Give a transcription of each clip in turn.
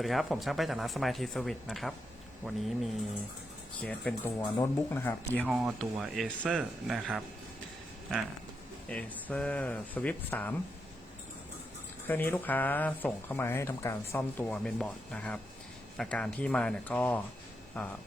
วัสดีครับ ผมช่างไปจากร้านสมายทีสวิตนะครับ วันนี้มีเคสเป็นตัวโน้ตบุ๊กนะครับ ยี่ห้อตัว Acer นะครับอ่า Acer Swift 3เครื่องนี้ลูกค้าส่งเข้ามาให้ทำการซ่อมตัวเมนบอร์ดนะครับ อาการที่มาเนี่ยก็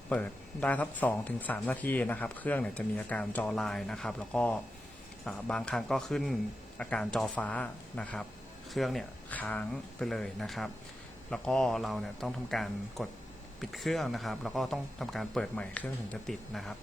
เปิดได้ทัก2ถึง3นาทีนะครับ เครื่องเนี่ยจะมีอาการจอลายนะครับ แล้วก็บางครั้งก็ขึ้นอาการจอฟ้านะครับ เครื่องเนี่ยค้างไปเลยนะครับ แล้วก็เราเนี่ยต้องทำการกดปิดเครื่องนะครับ แล้วก็ต้องทำการเปิดใหม่เครื่องถึงจะติดนะครับ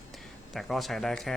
แต่ก็ใช้ได้แค่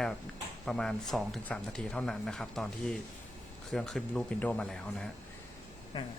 ประมาณ 2-3 นาทีเท่านั้นนะครับ ตอนที่เครื่องขึ้นรูป Windows มาแล้วนะฮะ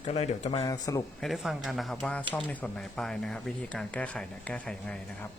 ก็เลยเดี๋ยวจะมาสรุปให้ได้ฟังกันนะครับ ว่าซ่อมในส่วนไหนไปนะครับ วิธีการแก้ไขเนี่ยแก้ไขยังไงนะครับ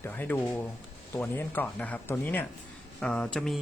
เดี๋ยวให้ดูตัวนี้กันก่อนนะครับ ตัวนี้เนี่ยจะมี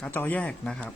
การ์ดจอแยกนะครับ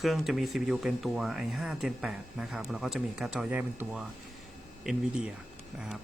เครื่องจะมี CPU เป็นตัว i5 Gen 8นะครับ แล้วก็จะมีการ์ดจอแยกเป็นตัว NVIDIA นะครับ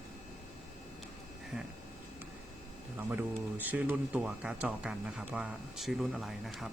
เดี๋ยวเรามาดูชื่อรุ่นตัวการ์ดจอกันนะครับ ว่าชื่อรุ่นอะไรนะครับ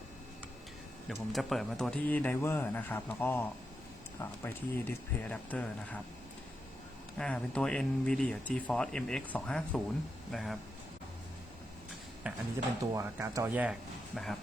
เดี๋ยวผมจะเปิดมาตัวที่ Driver นะครับ แล้วก็ไปที่ Display Adapter นะครับอ่าเป็นตัว NVIDIA GeForce MX 250นะครับอะอันนี้จะเป็นตัวการ์ดจอแยกนะครับ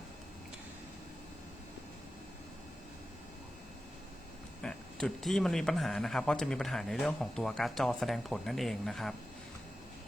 เนี่ย จุดที่มันมีปัญหานะครับ ก็จะมีปัญหาในเรื่องของตัวการ์ดจอแสดงผลนั่นเองนะครับ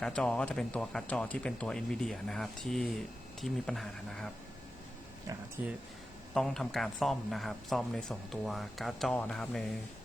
การ์ดจอก็จะเป็นตัวการ์ดจอที่เป็นตัว NVIDIA นะครับที่ที่มีปัญหานะครับที่ต้องทำการซ่อมนะครับ ซ่อมในส่วนตัวการ์ดจอนะครับ ใน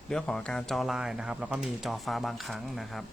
เรื่องของการจอลายนะครับ แล้วก็มีจอฟ้าบางครั้งนะครับ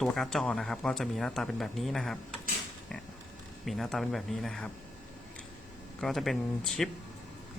ตัวการ์ดจอนะครับ ก็จะมีหน้าตาเป็นแบบนี้นะครับมีหน้าตาเป็นแบบนี้นะครับ ก็จะเป็นชิป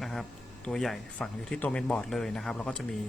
นะครับ ตัวใหญ่ฝังอยู่ที่ตัวเมนบอร์ดเลยนะครับ แล้วก็จะมี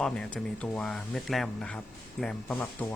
รอบๆเนี่ยจะมีตัวเม็ดแรมนะครับแรมสำหรับตัว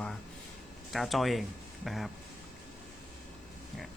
การ์ดจอเองนะครับเนี่ย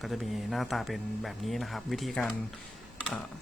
ก็จะมีหน้าตาเป็นแบบนี้นะครับ วิธีการ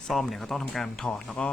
ซ่อมเนี่ยก็ต้องทำการถอดแล้วก็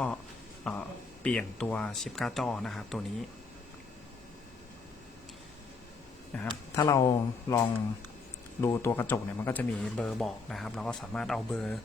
เปลี่ยนตัวชิปการ์ดจอนะครับ ตัวนี้นะครับถ้าเราลองดูตัวกระจกเนี่ยมันก็จะมีเบอร์บอกนะครับ เราก็สามารถเอาเบอร์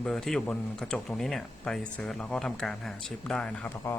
เบอร์ที่อยู่บนกระจกตรงนี้เนี่ยไปเซิร์ชแล้วก็ทำการหาชิปได้นะครับ แล้วก็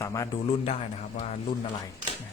สามารถดูรุ่นได้นะครับว่ารุ่นอะไรนะ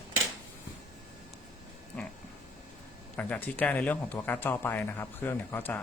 หลังจากที่แก้ในเรื่องของตัวการ์ดจอไปนะครับ เครื่องเนี่ยก็จะ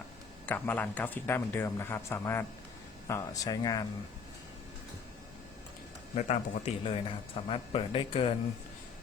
กลับมารันกราฟิกได้เหมือนเดิมนะครับ สามารถใช้งานได้ตามปกติเลยนะครับ สามารถเปิดได้เกิน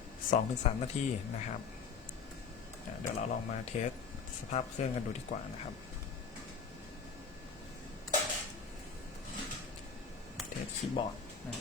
2-3 นาทีนะครับ เดี๋ยวเราลองมาเทสสภาพเครื่องกันดูดีกว่านะครับ เทสคีย์บอร์ดนะ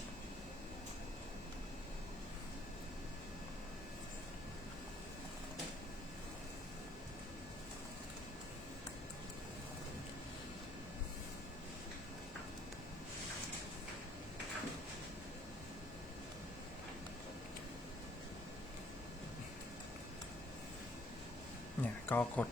เนี่ยก็กด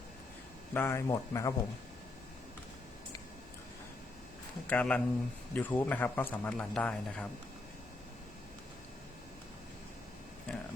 ได้หมดนะครับผม การรัน YouTube นะครับ ก็สามารถรันได้นะครับ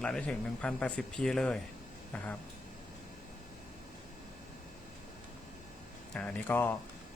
รันได้ถึง 1080p เลยนะครับอันนี้ก็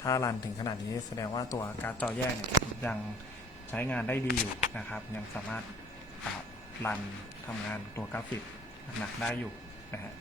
ถ้ารันถึงขนาดนี้แสดงว่าตัวการ์ดจอแยกเนี่ยยังใช้งานได้ดีอยู่นะครับ ยังสามารถรันทำงานตัวกราฟิกหนักได้อยู่นะฮะ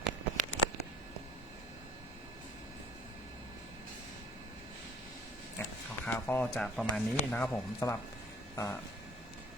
คาก็จะประมาณนี้นะครับผมสำหรับ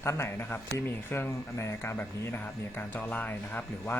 ท่านไหนนะครับที่มีเครื่องในอาการแบบนี้นะครับ มีอาการจอลายนะครับ หรือว่า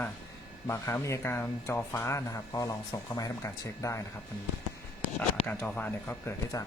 บางครั้งมีอาการจอฟ้านะครับ ก็ลองส่งเข้ามาให้ทำการเช็คได้นะครับมันเอ่ออาการจอฟ้าเนี่ยก็เกิดได้จาก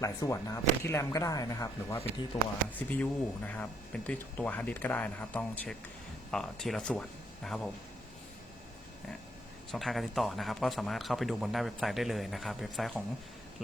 หลายส่วนนะครับ เป็นที่แรมก็ได้นะครับ หรือว่าเป็นที่ตัว CPU นะครับ เป็นที่ตัวฮาร์ดดิสก์ก็ได้นะครับ ต้องเช็คทีละส่วนนะครับผมช่องทางการติดต่อนะครับ ก็สามารถเข้าไปดูบนหน้าเว็บไซต์ได้เลยนะครับ เว็บไซต์ของ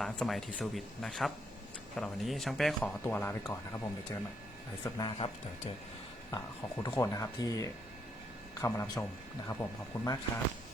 ร้านสมัยทีเซอร์วิสนะครับ สำหรับวันนี้ช่างเป้ขอตัวลาไปก่อนนะครับ ผมเดี๋ยวเจอกันใหม่ในสุดหน้าครับเดี๋ยวเจออขอบคุณทุกคนนะครับที่เข้ามารับชมนะครับ ผมขอบคุณมากครับ